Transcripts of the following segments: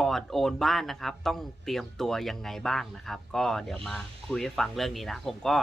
ก่อนโอนบ้านนะครับ ต้องเตรียมตัวยังไงบ้างนะครับ ก็เดี๋ยวมาคุยให้ฟังเรื่องนี้นะ ผมก็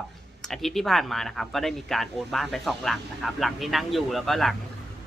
อาทิตย์ที่ผ่านมานะครับ ก็ได้มีการโอนบ้านไปสองหลังนะครับ หลังที่นั่งอยู่แล้วก็หลัง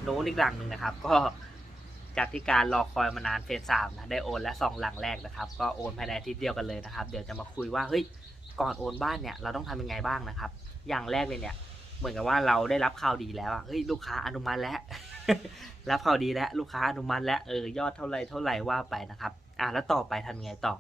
โน้นอีกหลังหนึ่งนะครับ ก็จากที่การรอคอยมานานเฟสสามนะได้โอนและสองหลังแรกนะครับ ก็โอนภายในอาทิตย์เดียวกันเลยนะครับ เดี๋ยวจะมาคุยว่าเฮ้ยก่อนโอนบ้านเนี่ยเราต้องทำยังไงบ้างนะครับ อย่างแรกเลยเนี่ย เหมือนกับว่าเราได้รับข่าวดีแล้วอะเฮ้ยลูกค้าอนุมัติแล้ว รับข่าวดีแล้วลูกค้าอนุมัติแล้วเออยอดเท่าไรเท่าไหร่ว่าไปนะครับอะแล้วต่อไปทำยังไงต่อ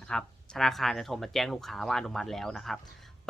นะครับธนาคารจะโทรมาแจ้งลูกค้าว่าอนุมัติแล้วนะครับ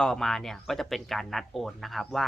ต่อมาเนี่ยก็จะเป็นการนัดโอนนะครับว่า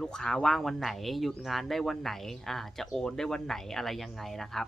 ลูกค้าว่างวันไหน หยุดงานได้วันไหนอ่าจะโอนได้วันไหนอะไรยังไงนะครับ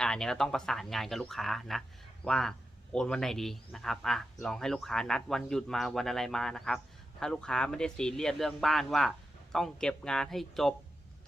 อ่าเนี่ยก็ต้องประสานงานกับลูกค้านะว่าโอนวันไหนดีนะครับอะลองให้ลูกค้านัดวันหยุดมาวันอะไรมานะครับ ถ้าลูกค้าไม่ได้ซีเรียสเรื่องบ้านว่า ต้องเก็บงานให้จบ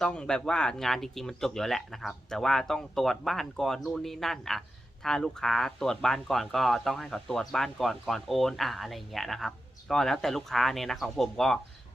ต้องแบบว่างานจริงๆมันจบอยู่แล้วแหละนะครับ แต่ว่าต้องตรวจบ้านก่อนนู่นนี่นั่นอะถ้าลูกค้าตรวจบ้านก่อนก็ต้องให้เขาตรวจบ้านก่อนก่อนโอนอะอะไรเงี้ยนะครับ ก็แล้วแต่ลูกค้าเนี่ยนะของผมก็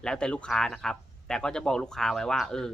แล้วแต่ลูกค้านะครับ แต่ก็จะบอกลูกค้าไว้ว่าเออ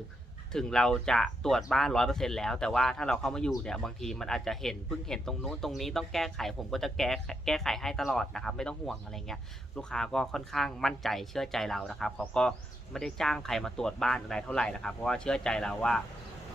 ถึงเราจะตรวจบ้านร้อยเปอร์เซ็นแล้วแต่ว่าถ้าเราเข้ามาอยู่เนี่ยบางทีมันอาจจะเห็นเพิ่งเห็นตรงนู้นตรงนี้ต้องแก้ไขผมก็จะแก้แก้ไขให้ตลอดนะครับ ไม่ต้องห่วงอะไรเงี้ยลูกค้าก็ค่อนข้างมั่นใจเชื่อใจเรานะครับเขาก็ไม่ได้จ้างใครมาตรวจบ้านอะไรเท่าไหร่นะครับ เพราะว่าเชื่อใจเราว่า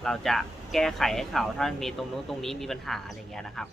เราจะแก้ไขให้เขาถ้ามีตรงนู้นตรงนี้มีปัญหาอะไรเงี้ยนะครับ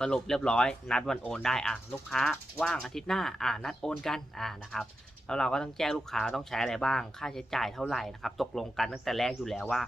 สรุปเรียบร้อย นัดวันโอนได้อะลูกค้าว่างอาทิตย์หน้าอะนัดโอนกันอ่านะครับแล้วเราก็ต้องแจ้งลูกค้าต้องใช้อะไรบ้าง ค่าใช้จ่ายเท่าไหร่นะครับตกลงกันตั้งแต่แรกอยู่แล้วว่า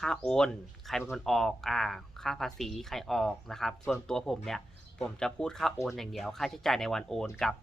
ค่าโอน ใครเป็นคนออกอ่าค่าภาษีใครออกนะครับ ส่วนตัวผมเนี่ยผมจะพูดค่าโอนอย่างเดียว ค่าใช้จ่ายในวันโอนกับ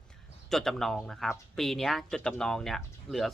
จดจำนองนะครับ ปีนี้จดจำนองเนี่ยเหลือ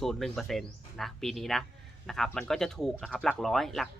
0.01%นะปีนี้นะนะครับมันก็จะถูกนะครับหลักร้อยหลัก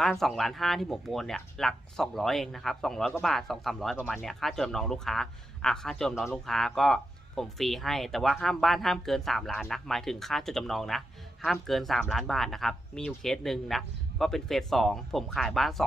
บ้าน2ล้าน5ที่ผมโอนเนี่ยหลัก 200 เองนะครับ 200กว่าบาท 2 300 ประมาณเนี่ยค่าจดจำนองลูกค้าอะค่าจดจำนองลูกค้าก็ผมฟรีให้แต่ว่าห้ามบ้านห้ามเกิน 3 ล้านนะหมายถึงค่าจดจำนองนะ ห้ามเกิน 3 ล้านบาทนะครับมีอยู่เคสหนึ่งนะก็เป็นเฟสสองผมขายบ้าน 265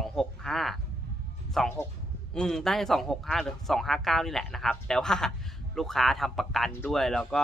26อืมได้สองหกห้าหรือสองห้าเก้านี่แหละนะครับ แต่ว่าลูกค้าทำประกันด้วยแล้วก็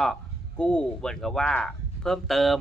กู้เหมือนกับว่าเพิ่มเติม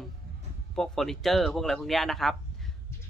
พวกเฟอร์นิเจอร์พวกอะไรพวกเนี้ยนะครับ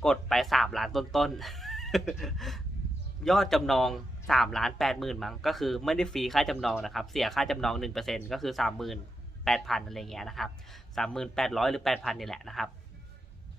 กดไปสามล้านต้นๆ ยอดจำนองสามล้านแปดหมื่นมั้งก็คือไม่ได้ฟรีค่าจำนองนะครับ เสียค่าจำนองหนึ่งเปอร์เซ็นก็คือสามหมื่นแปดพันอะไรเงี้ยนะครับสามหมื่นแปดร้อยหรือแปดพันนี่แหละนะครับ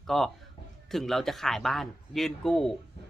ก็ถึงเราจะขายบ้านยื่นกู้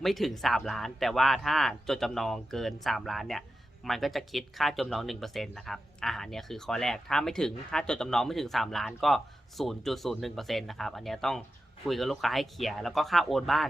ไม่ถึง3ล้าน แต่ว่าถ้าจดจำนองเกิน3ล้านเนี่ยมันก็จะคิดค่าจำนอง1%นะครับ อาหารเนี่ยคือข้อแรก ถ้าไม่ถึง ถ้าจดจำนองไม่ถึง 3 ล้านก็ 0.01%นะครับ อันเนี้ยต้อง คุยกับลูกค้าให้เคลียร์แล้วก็ค่าโอนบ้าน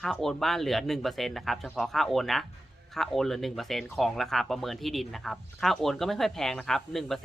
ค่าโอนบ้านเหลือ1%นะครับเฉพาะค่าโอนนะ ค่าโอนเหลือ1%ของราคาประเมินที่ดินนะครับ ค่าโอนก็ไม่ค่อยแพงนะครับ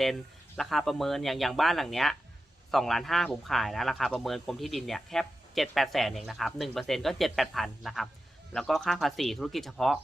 1%ราคาประเมินอย่างอย่างบ้านหลังเนี้ย2ล้าน5ผมขายนะราคาประเมินกรมที่ดินเนี่ยแค่เจ็ดแปดแสนเองนะครับหนึ่งเปอร์เซ็นก็เจ็ดแปดพันนะครับ แล้วก็ค่าภาษีธุรกิจเฉพาะ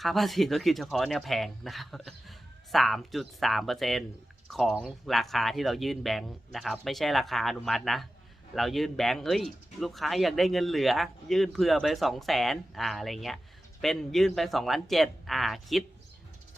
ค่าภาษีธุรกิจเฉพาะเนี่ยแพงนะครับสามจุดสามเปอร์เซ็นของราคาที่เรายื่นแบงค์นะครับ ไม่ใช่ราคาอนุมัตินะ เรายื่นแบงค์เอ้ย ลูกค้าอยากได้เงินเหลือ ยื่นเผื่อไปสองแสนอ่าอะไรเงี้ย เป็นยื่นไปสองล้านเจ็ดอ่าคิด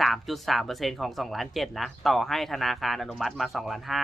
สามจุดสามเปอร์เซ็นของสองล้านเจ็ดนะ ต่อให้ธนาคารอนุมัติมาสองล้านห้า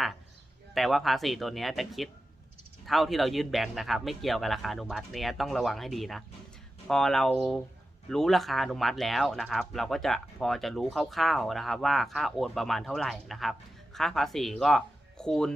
แต่ว่าภาษีตัวนี้จะคิดเท่าที่เรายื่นแบงค์นะครับ ไม่เกี่ยวกับราคาอนุมัติเนี่ยต้องระวังให้ดีนะ พอเรารู้ราคาอนุมัติแล้วนะครับ เราก็จะพอจะรู้คร่าวๆนะครับ ว่าค่าโอนประมาณเท่าไหร่นะครับ ค่าภาษีก็คูณ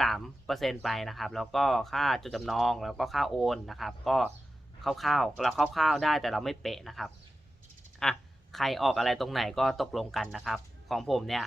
3.3%ไปนะครับ แล้วก็ค่าจดจำนองแล้วก็ค่าโอนนะครับ ก็คร่าวๆเราคร่าวๆได้แต่เราไม่เป๊ะนะครับอะใครออกอะไรตรงไหนก็ตกลงกันนะครับ ของผมเนี่ย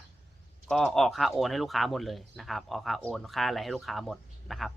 ก็ออกค่าโอนให้ลูกค้าหมดเลยนะครับ ออกค่าโอนค่าอะไรให้ลูกค้าหมดนะครับ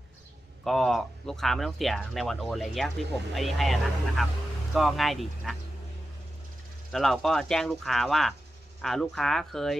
ก็ลูกค้าไม่ต้องเสียในวันโอนอะไรเงี้ยที่ผมไอ้นี่ให้อะนะนะครับ ก็ง่ายดีนะ แล้วเราก็แจ้งลูกค้าว่าอ่าลูกค้าเคย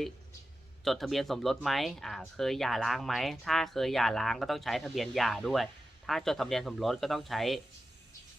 จดทะเบียนสมรสไหมอ่า เคยหย่าร้างไหม ถ้าเคยหย่าร้างก็ต้องใช้ทะเบียนหย่าด้วย ถ้าจดทะเบียนสมรสก็ต้องใช้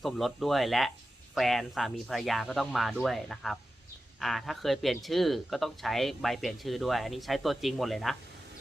สมรสด้วย และแฟนสามีภรรยาก็ต้องมาด้วยนะครับ อ่า ถ้าเคยเปลี่ยนชื่อก็ต้องใช้ใบเปลี่ยนชื่อด้วย อันนี้ใช้ตัวจริงหมดเลยนะ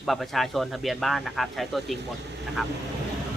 บัตรประชาชนทะเบียนบ้านนะครับ ใช้ตัวจริงหมดนะครับ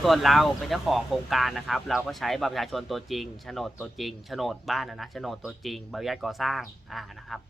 ส่วนเราเป็นเจ้าของโครงการนะครับ เราก็ใช้บัตรประชาชนตัวจริงโฉนดตัวจริงโฉนดบ้านนะนะโฉนดตัวจริงใบอนุญาตก่อสร้างอ่านะครับ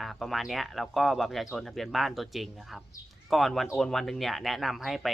อ่าประมาณเนี้ยแล้วก็บัตรประชาชนทะเบียนบ้านตัวจริงนะครับ ก่อนวันโอนวันหนึ่งเนี่ยแนะนำให้ไป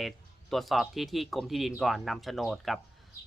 ตรวจสอบที่ที่กรมที่ดินก่อนนำโฉนดกับ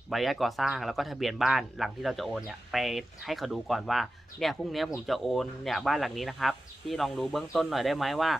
ใบอนุญาตก่อสร้างแล้วก็ทะเบียนบ้านหลังที่เราจะโอนเนี่ยไปให้เขาดูก่อนว่าเนี่ยพรุ่งนี้ผมจะโอนเนี่ยบ้านหลังนี้นะครับพี่ลองดูเบื้องต้นหน่อยได้ไหมว่า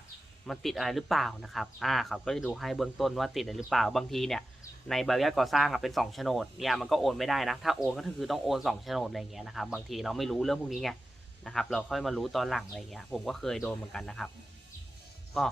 มันติดอะไรหรือเปล่านะครับอ่าเขาก็จะดูให้เบื้องต้นว่าติดอะไรหรือเปล่าบางทีเนี่ยในใบอนุญาตก่อสร้างเป็น2โฉนดเนี่ยมันก็โอนไม่ได้นะถ้าโอนก็คือต้องโอน2โฉนดอะไรเงี้ยนะครับบางทีเราไม่รู้เรื่องพวกนี้ไง นะครับ เราค่อยมารู้ตอนหลังอะไรเงี้ย ผมก็เคยโดนเหมือนกันนะครับ ก็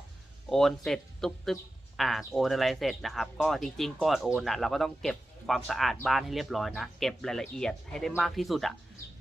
โอนเสร็จตุ๊บตุ๊บอ่าโอนอะไรเสร็จนะครับ ก็จริงๆก่อนโอนอะเราก็ต้องเก็บความสะอาดบ้านให้เรียบร้อยนะ เก็บรายละเอียดให้ได้มากที่สุดอะ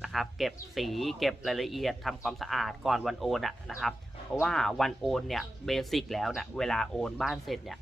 นะครับ เก็บสีเก็บรายละเอียดทำความสะอาดก่อนวันโอนอะนะครับ เพราะว่าวันโอนเนี่ยเบสิกแล้วนี่ยเวลาโอนบ้านเสร็จเนี่ย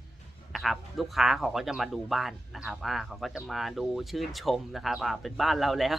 นะครับ ลูกค้าเขาก็จะมาดูบ้านนะครับอ่าเขาก็จะมาดูชื่นชมนะครับอ่าเป็นบ้านเราแล้ว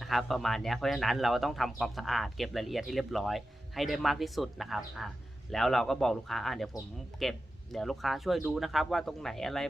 นะครับ ประมาณเนี้ยเพราะฉะนั้นเราต้องทำความสะอาดเก็บรายละเอียดให้เรียบร้อย ให้ได้มากที่สุดนะครับอ่าแล้วเราก็บอกลูกค้าอ่าเดี๋ยวผมเก็บเดี๋ยวลูกค้าช่วยดูนะครับ ว่าตรงไหนอะไร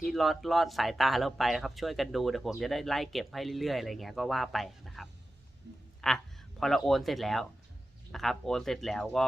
ที่ลอดลอดสายตาเราไปนะครับ ช่วยกันดูเดี๋ยวผมจะได้ไล่เก็บให้เรื่อยๆอะไรเงี้ยก็ว่าไปนะครับอะพอเราโอนเสร็จแล้วนะครับ โอนเสร็จแล้วก็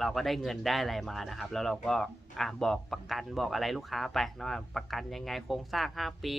เราก็ได้เงินได้อะไรมานะครับ แล้วเราก็อ่าบอกประกันบอกอะไรลูกค้าไปนะประกันยังไงโครงสร้าง 5 ปี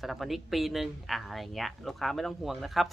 สถาปนิกปีหนึ่งอ่าอะไรเงี้ยลูกค้าไม่ต้องห่วงนะครับ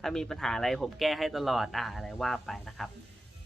ถ้ามีปัญหาอะไรผมแก้ให้ตลอดอ่าอะไรว่าไปนะครับ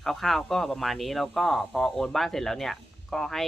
คร่าวๆก็ประมาณนี้แล้วก็พอโอนบ้านเสร็จแล้วเนี่ยก็ให้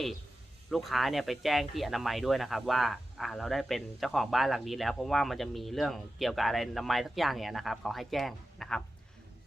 ลูกค้าเนี่ยไปแจ้งที่อนามัยด้วยนะครับ ว่าอ่าเราได้เป็นเจ้าของบ้านหลังนี้แล้วเพราะว่ามันจะมีเรื่องเกี่ยวกับอะไรอนามัยสักอย่างเนี่ยนะครับขาให้แจ้งนะครับ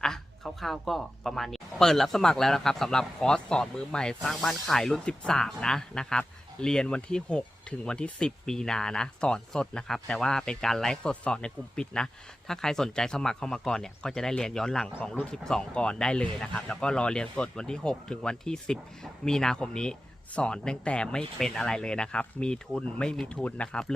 อะ คร่าวๆก็ประมาณนี้ เปิดรับสมัครแล้วนะครับสำหรับคอร์สสอนมือใหม่สร้างบ้านขายรุ่น 13 นะนะครับ เรียนวันที่ 6 ถึงวันที่ 10 มีนานะ สอนสดนะครับ แต่ว่าเป็นการไลฟ์สดสอนในกลุ่มปิดนะ ถ้าใครสนใจสมัครเข้ามาก่อนเนี่ย ก็จะได้เรียนย้อนหลังของรุ่น 12 ก่อนได้เลยนะครับ แล้วก็รอเรียนสดวันที่ 6 ถึงวันที่ 10 มีนาคมนี้สอนตั้งแต่ไม่เป็นอะไรเลยนะครับ มีทุนไม่มีทุนนะครับ เ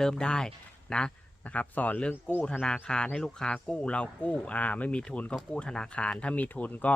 ริ่มได้นะ นะครับสอนเรื่องกู้ธนาคารให้ลูกค้ากู้เรากู้อ่าไม่มีทุนก็กู้ธนาคาร ถ้ามีทุนก็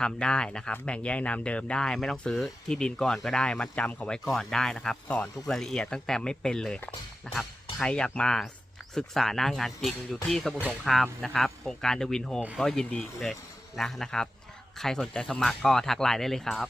ทำได้นะครับ แบ่งแยกนามเดิมได้ ไม่ต้องซื้อที่ดินก่อนก็ได้มัดจำเขาไว้ก่อนได้นะครับ สอนทุกรายละเอียดตั้งแต่ไม่เป็นเลยนะครับ ใครอยากมาศึกษาหน้างานจริงอยู่ที่สมุทรสงครามนะครับโครงการเดวินโฮมก็ยินดีเลยนะนะครับ ใครสนใจสมัครก็ทักไลน์ได้เลยครับ